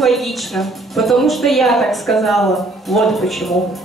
Логично, потому что я так сказала. Вот почему.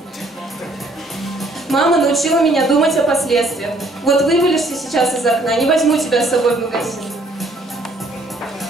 Мама научила меня думать о последствиях. Вот вывалишься сейчас из окна, не возьму тебя с собой в магазин.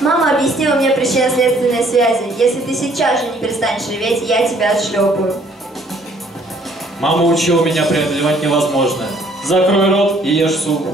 Мама объяснила мне причинно-следственные связи. Если ты сейчас же не перестанешь реветь, я тебя отшлепаю. Мама учила меня преодолевать невозможное. Закрой рот и ешь суп.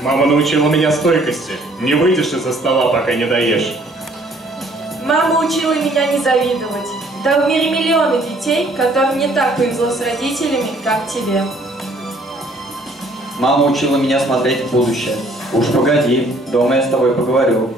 Мама научила меня стойкости. Не выйдешь из-за стола, пока не доешь. Мама учила меня не завидовать. Да в мире миллионы детей, которым не так повезло с родителями, как тебе. Мама учила меня смотреть в будущее. Уж погоди, дома я с тобой поговорю.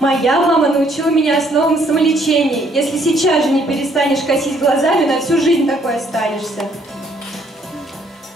Моя мама научила меня основам самолечения. Если сейчас же не перестанешь косить глазами, на всю жизнь такой останешься.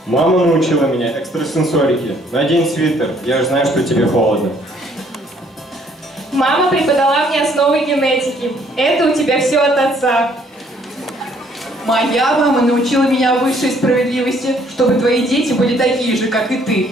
Мама научила меня экстрасенсорике. Надень свитер, я же знаю, что тебе холодно. Мама преподала мне основы генетики. Это у тебя все от отца. Моя мама научила меня высшей справедливости, чтобы твои дети были такие же, как и ты.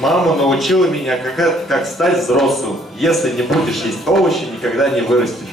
Мама научила меня, как, как стать взрослым. Если не будешь есть овощи, никогда не вырастешь.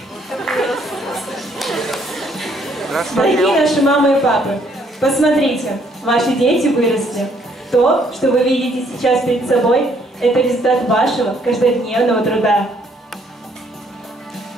Дорогие наши мамы и папы, посмотрите, ваши дети выросли. То, что вы видите сейчас перед собой, это результат вашего каждодневного труда.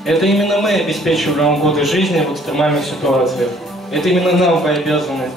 Это именно мы обеспечиваем годы жизни в экстремальных ситуациях. Это именно нам обязаны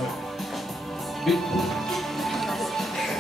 бе-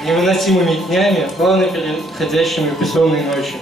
невыносимыми днями, плавно переходящими в бессонные ночи.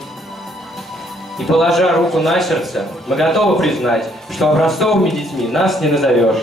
И положа руку на сердце, мы готовы признать, что образцовыми детьми нас не назовешь.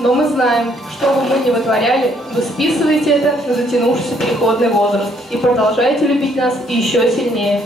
Но мы знаем, что бы мы ни вытворяли, вы списываете это на затянувшийся переходный возраст и продолжаете любить нас еще сильнее.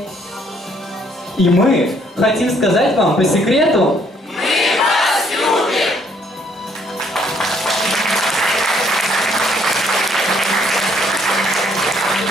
И мы хотим сказать вам по секрету,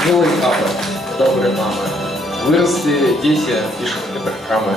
Милый папа, добрая мама, выросли дети школьные программы.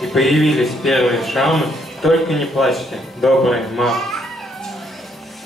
И появились первые шрамы, только не плачьте, добрые мама.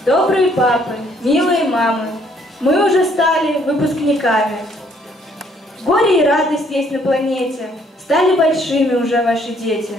Добрые папы, милые мамы, мы уже стали выпускниками. Горе и радость есть на планете, стали большими уже ваши дети.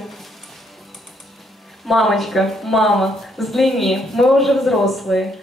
Мамочка, мама, взгляни, мы уже взрослые.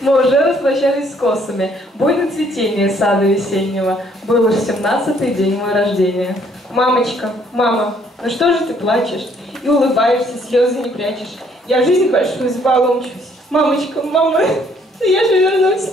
Мы уже распрощались с косами. Буйно цветение сада весеннего. Был уж семнадцатый день моего рождения. Мамочка, мама, ну что же ты плачешь? И улыбаешься, слезы не прячешь. Я в жизнь большую с балом мчусь. Мамочка, мама, я же вернусь.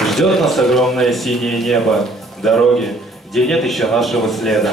Ждет нас огромное синее небо, дороги, где нет еще нашего следа.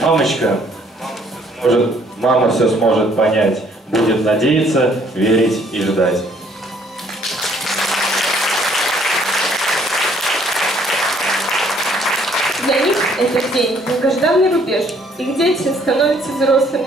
Мамочка, может, мама все сможет понять, будет надеяться, верить и ждать. Для них этот день – долгожданный рубеж. Их дети становятся взрослыми.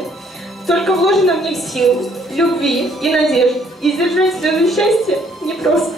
Только вложено в них сил, любви и надежд. И сдержать слезы счастья непросто.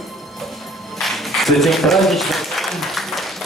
С этим праздничным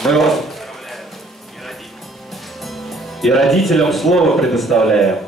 мы вас и родителям слово предоставляем.